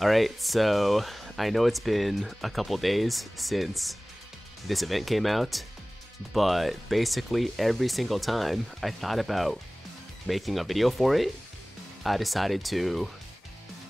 Alright, so I know it's been a couple days since this event came out, but basically every single time I thought about making a video for it, I decided to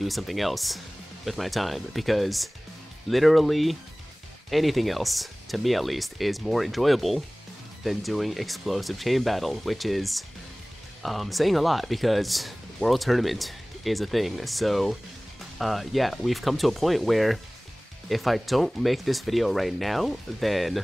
do something else with my time because literally anything else, to me at least, is more enjoyable than doing explosive chain battle, which is um, saying a lot because World Tournament is a thing. So uh, yeah, we've come to a point where if I don't make this video right now, then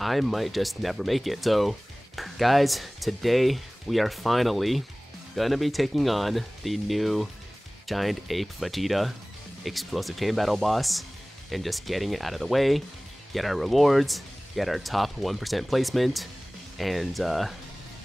I might just never make it. So guys, today we are finally gonna be taking on the new Giant Ape Vegeta Explosive Chain Battle boss and just getting it out of the way, get our rewards, get our top 1% placement, and uh,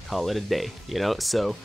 call it a day, you know? So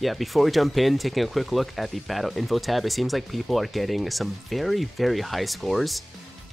yeah, before we jump in, taking a quick look at the battle info tab, it seems like people are getting some very, very high scores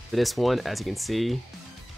for this one. As you can see,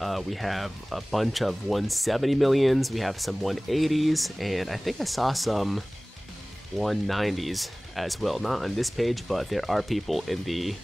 uh, we have a bunch of 170 millions, we have some 180s, and I think I saw some 190s as well. Not on this page, but there are people in the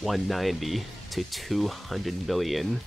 190 to 200 million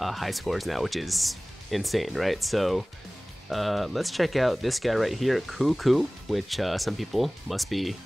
uh, high scores now, which is insane, right? So uh, let's check out this guy right here, Cuckoo, which uh, some people must be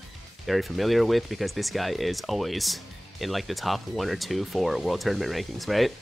very familiar with because this guy is always in like the top one or two for World Tournament rankings, right?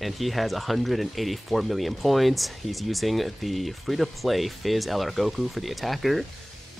And he has 184 million points. He's using the free-to-play Fizz LR Goku for the attacker.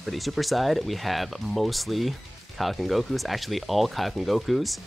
For the super side, we have mostly Kaioken Gokus, actually all Kaioken Gokus.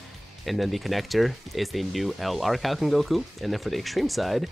And then the connector is the new LR Kaioken Goku. And then for the extreme side,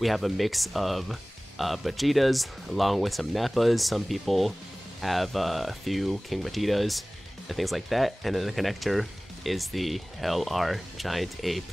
we have a mix of uh, Vegetas along with some Nappas. Some people have uh, a few King Vegetas and things like that. And then the connector is the LR Giant Ape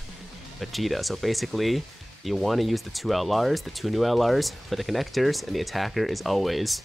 Vegeta. So basically, you want to use the two LRs, the two new LRs for the connectors, and the attacker is always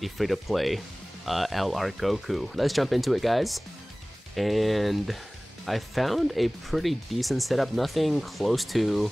the free-to-play uh, LR Goku. Let's jump into it, guys. And I found a pretty decent setup. Nothing close to,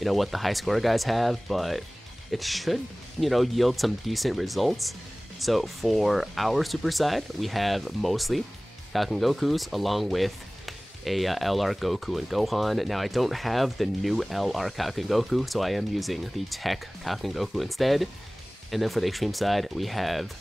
you know, what the high score guys have, but it should, you know, yield some decent results. So for our super side, we have mostly Kaioken Gokus along with a uh, LR Goku and Gohan. Now I don't have the new LR Kaioken Goku, so I am using the Tech Kaioken Goku instead. And then for the extreme side, we have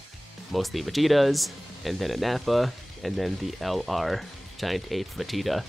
mostly Vegetas, and then a Nappa, and then the LR Giant Ape Vegeta.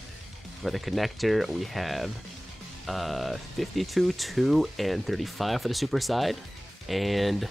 For the connector, we have uh, 52, 2, and 35 for the super side, and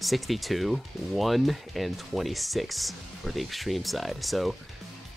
62, 1, and 26 for the extreme side. So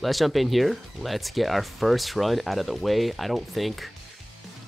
let's jump in here. Let's get our first run out of the way. I don't think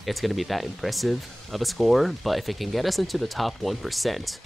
it's going to be that impressive of a score, but if it can get us into the top 1%,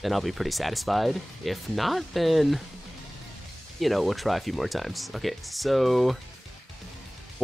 then I'll be pretty satisfied. If not, then, you know, we'll try a few more times. Okay, so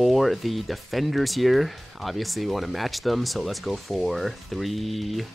for the defenders here, obviously we want to match them, so let's go for three...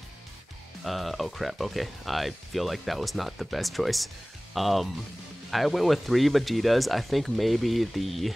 Uh, oh crap, okay, I feel like that was not the best choice. Um, I went with three Vegetas, I think maybe the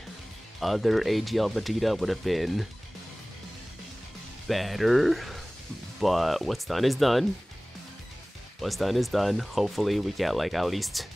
other AGL Vegeta would have been better, but what's done is done. What's done is done. Hopefully we get like at least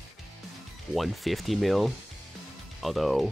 150 mil, although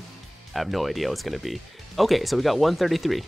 I have no idea what's going to be. Okay, so we got 133.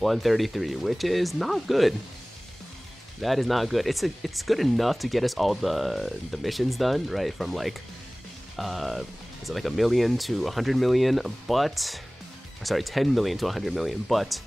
133, which is not good. That is not good. It's a, it's good enough to get us all the the missions done, right? From like, uh, is it like a million to 100 million? But, sorry, 10 million to 100 million. But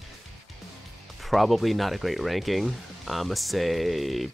probably not a great ranking. I'ma say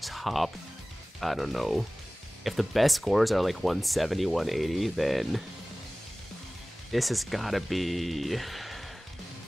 top. I don't know. If the best scores are like 170, 180, then this has got to be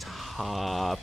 top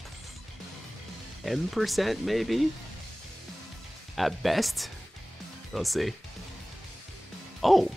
10% maybe? At best? Let's see. Oh!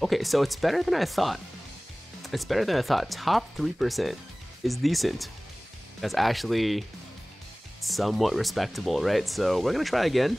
Okay, so it's better than I thought. It's better than I thought. Top 3% is decent. That's actually somewhat respectable, right? So we're gonna try again.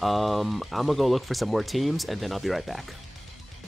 Um, I'm gonna go look for some more teams and then I'll be right back.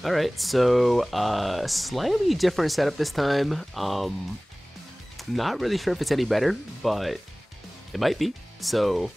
Alright, so uh, slightly different setup this time. Um, not really sure if it's any better, but it might be. So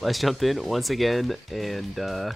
let's jump in once again, and uh,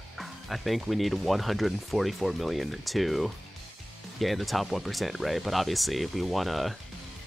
I think we need 144 million to get in the top 1%, right? But obviously, we want to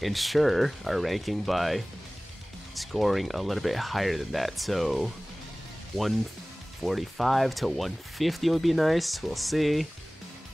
ensure our ranking by scoring a little bit higher than that. So 145 to 150 would be nice. We'll see.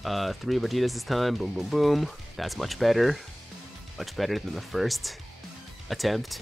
Uh, three Vegetas this time. Boom, boom, boom. That's much better. Much better than the first attempt.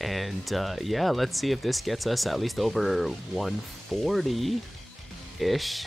And uh, yeah, let's see if this gets us at least over 140-ish.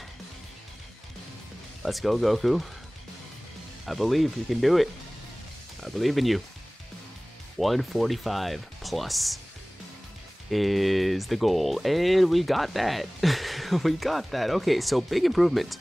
Let's go, Goku. I believe you can do it. I believe in you. 145 plus is the goal. And we got that. we got that. Okay, so big improvement.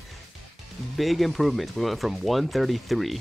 Big improvement. We went from 133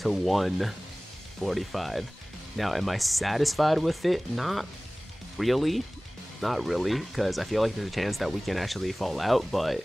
to 145. Now, am I satisfied with it? Not really. Not really, because I feel like there's a chance that we can actually fall out, but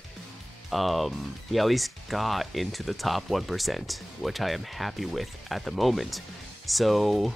um, we at least got into the top 1%, which I am happy with at the moment. So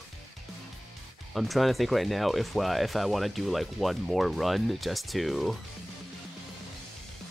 I'm trying to think right now if uh, if I want to do like one more run just to,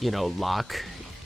you know, lock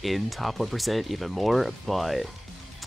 in top 1% even more, but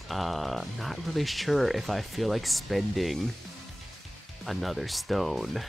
uh, I'm not really sure if I feel like spending another stone.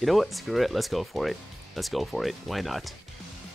You know what? Screw it. Let's go for it. Let's go for it. Why not?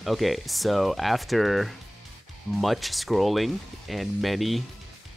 Okay, so after much scrolling and many,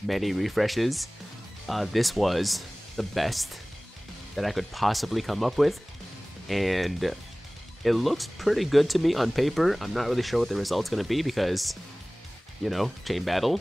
many refreshes, uh, this was the best that I could possibly come up with. And it looks pretty good to me on paper. I'm not really sure what the result's going to be because, you know, chain battle.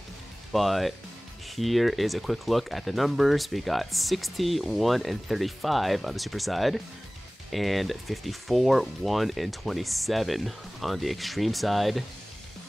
But here is a quick look at the numbers. We got 61 and 35 on the super side and 54, 1, and 27 on the extreme side.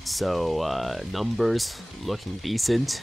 So uh, numbers looking decent.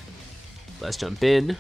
Let's jump in.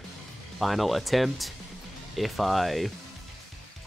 Final attempt. If I,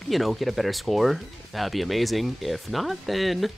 you know, get a better score, that would be amazing. If not, then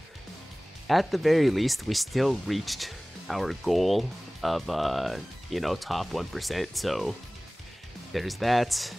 at the very least, we still reached our goal of, uh, you know, top 1%. So there's that.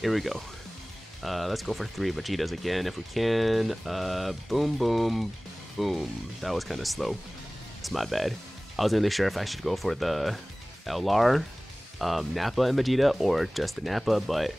Here we go. Uh, let's go for three Vegetas again if we can. Uh, boom, boom, boom. That was kind of slow. It's my bad. I wasn't really sure if I should go for the LR, um, Nappa and Vegeta, or just the Nappa, but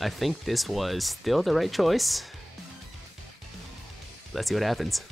I think this was still the right choice. Let's see what happens.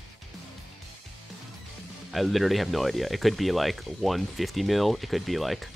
I literally have no idea. It could be like 150 mil. It could be like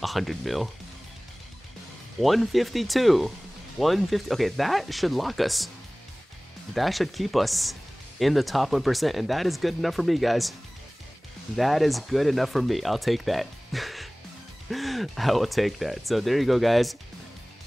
100 mil. 152. 150. Okay, that should lock us. That should keep us in the top 1%, and that is good enough for me, guys. That is good enough for me. I'll take that. I will take that. So there you go, guys.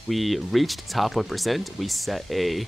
We reached top 1%. We set a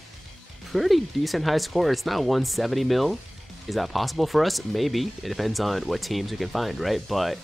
pretty decent high score. It's not 170 mil. Is that possible for us? Maybe. It depends on what teams we can find, right? But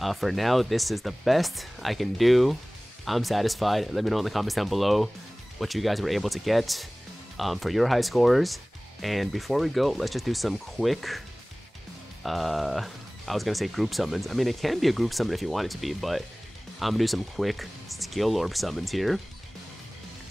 uh, for now, this is the best I can do. I'm satisfied. Let me know in the comments down below what you guys were able to get um, for your high scores. And before we go, let's just do some quick, uh, I was going to say group summons. I mean, it can be a group summon if you want it to be, but I'm going to do some quick skill orb summons here.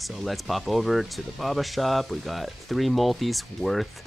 So let's pop over to the Baba shop. We got three multis worth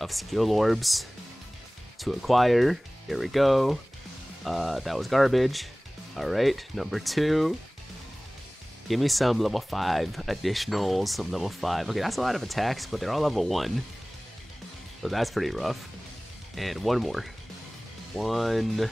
of skill orbs to acquire. Here we go. Uh, that was garbage. All right, number two. Give me some level 5 additional, some level 5. Okay, that's a lot of attacks, but they're all level 1. So that's pretty rough. And one more. One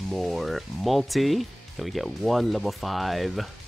more multi. Can we get one level 5?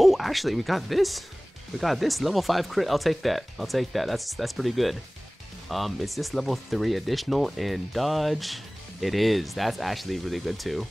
Oh, actually, we got this. We got this level 5 crit. I'll take that. I'll take that. That's that's pretty good. Um, is this level 3 additional and dodge? It is. That's actually really good too.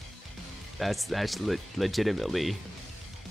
That's that's le legitimately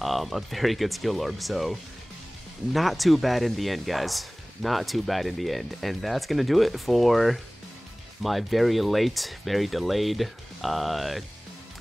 um, a very good skill orb. So not too bad in the end, guys. Not too bad in the end. And that's gonna do it for my very late, very delayed uh,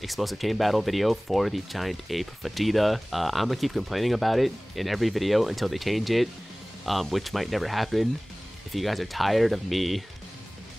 explosive chain battle video for the giant ape Vegeta. Uh, I'm gonna keep complaining about it in every video until they change it, um, which might never happen. If you guys are tired of me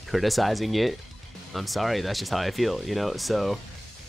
criticizing it, I'm sorry, that's just how I feel, you know? So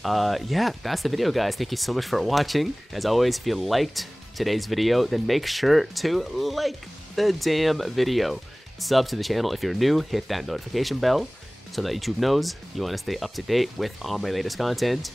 uh, yeah, that's the video, guys. Thank you so much for watching. As always, if you liked today's video, then make sure to like the damn video. Sub to the channel if you're new, hit that notification bell. So that YouTube knows you want to stay up to date with all my latest content.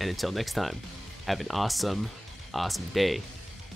And until next time, have an awesome, awesome day.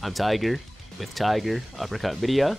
I'm Tiger with Tiger Uppercut Media,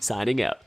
signing out.